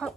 は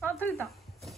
あ取れた。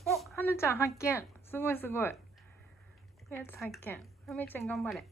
おはなちゃん発見。すごいすごい。おやつ発見。あめいちゃん頑張れ。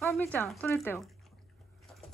あめいちゃん取れたよ。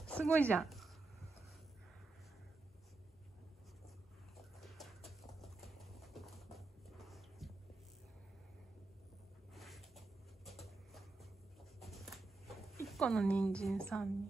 すごいじゃん。個の人参さんに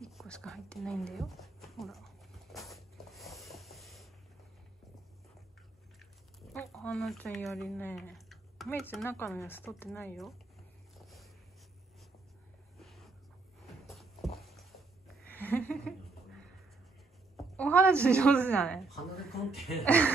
一個しか入ってないんだよ。ほら。お花ちゃんやりね。めいちゃん中のやつ取ってないよ。お花ちゃん上手じゃない？鼻で関係ない。引っ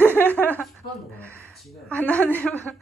張るのかな。違う。鼻では。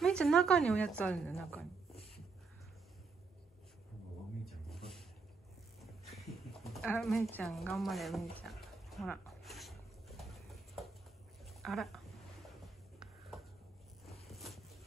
めいちゃん中におやつあるんだよ中にあめいちゃん頑張れめいちゃん。ほら。あら。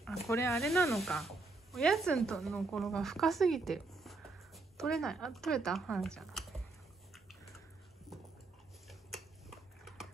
あこれあれなのか。おやつのとの頃が深すぎて取れない。あ取れた？はなちゃん。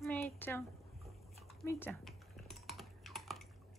めいちゃん。めいちゃん。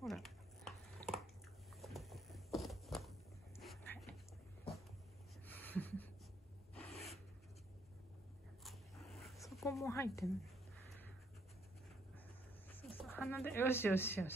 ほらそこも入ってないそうそう鼻で。よしよしよし。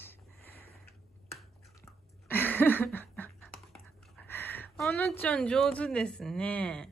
あのちゃん上手ですね。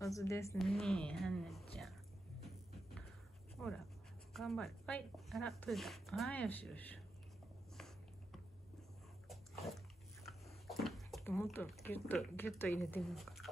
上手ですねはなちゃん。ほら頑張れ。はいあら取れたはいよしよし。もっとギュッとギュッと入れてみようか。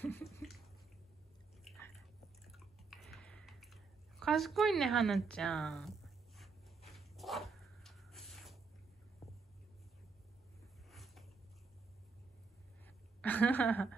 賢いねはなちゃん。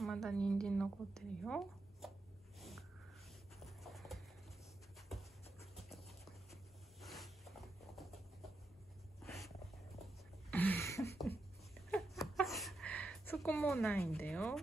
まだ人参残ってるよ。そこもないんだよ。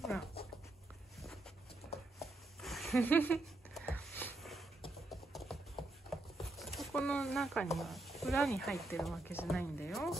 ほら そこの中には裏に入ってるわけじゃないんだよ。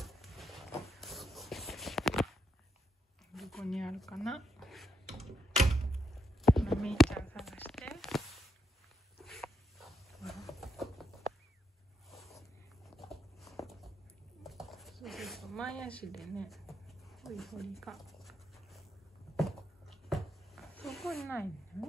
どこにあるかな今みーちゃん探してほらそうそうそう前足でねほりほりがそこにないの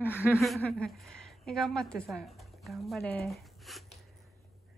はい 頑張ってさ頑張れ。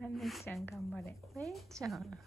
はねちゃん頑張れ。めいちゃん。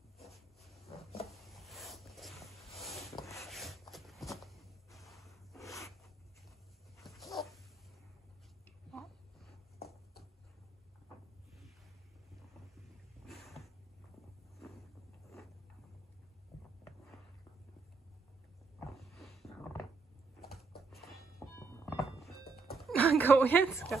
かおやつが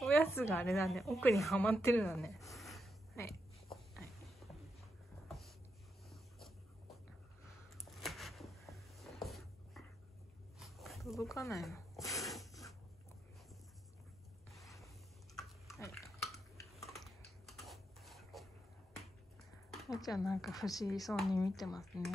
おやつがあれだね。奥にはまってるだね。はい、はい、届かないの。はい。あちゃんなんか不思議そうに見てますね。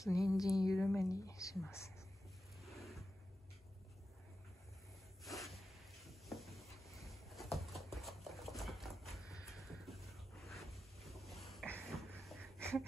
っと人参緩めにします。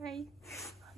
はい。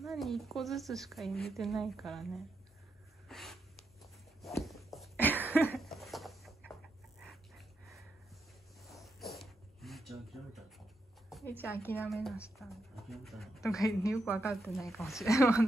花に1個ずつしか入れてないからねみーちゃん諦めたのえじゃあ諦めました。んだ諦めた。のとかよく分かってないかもしれないまだ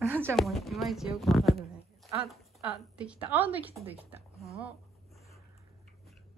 あなちゃんもいまいちよく分かってないああできた。あできた。できた。お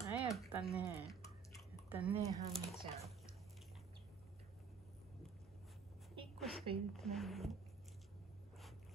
あやった。ねやった。ねはなちゃん1個しか入れてないの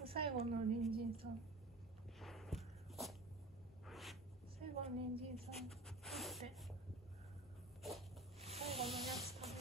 最後の隣人さん最後の隣人さん取って最後のやつ食べ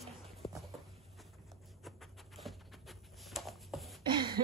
ます一生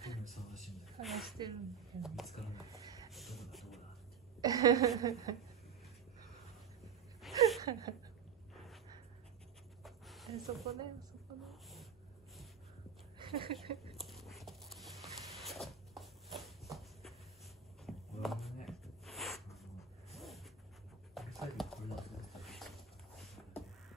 懸命探してんだ探してるんだけど見つからないどこだどこだえそこだよそこねあの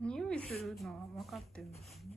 匂いするのは分かってるんだよね。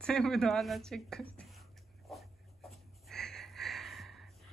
全部の穴チェックして。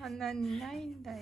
穴にないんだよ。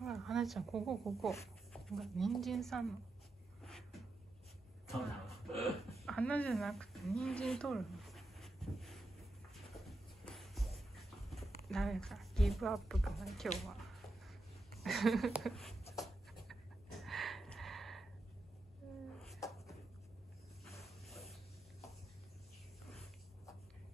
ほら花ちゃんここここ。人参さんの。花じゃなくて人参取るの。ダメか。ギブアップかな今日は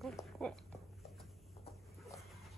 ここ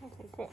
ここ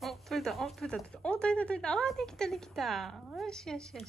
お取れたお取れた取れたお取れた取れた。あできたできた。よしよしよし。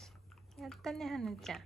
やったねはなちゃん。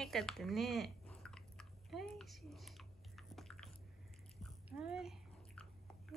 よかったね。はいよしよしはい。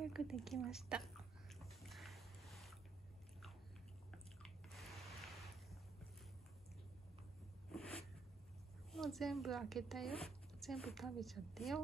よくできました。もう全部開けたよ。全部食べちゃってよ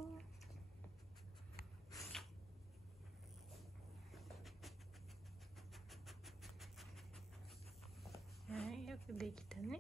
はいよくできたね。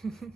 フフフ